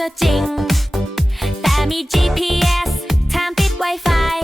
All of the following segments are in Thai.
ก็จริง แต่มี GPS ทามติด Wi-Fi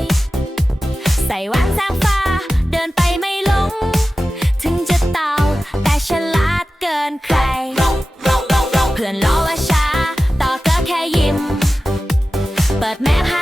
ใส่วางสร้างฟ้า เดินไปไม่หลง ถึงจะเต่าแต่ฉลาดเกินใคร เพื่อนล้อว่าช้า ต่อก็แค่ยิ้ม เปิดแมพหา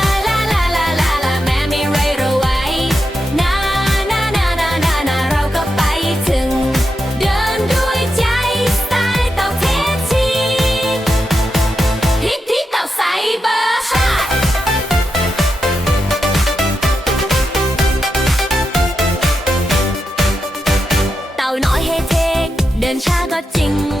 นช้าก็จริง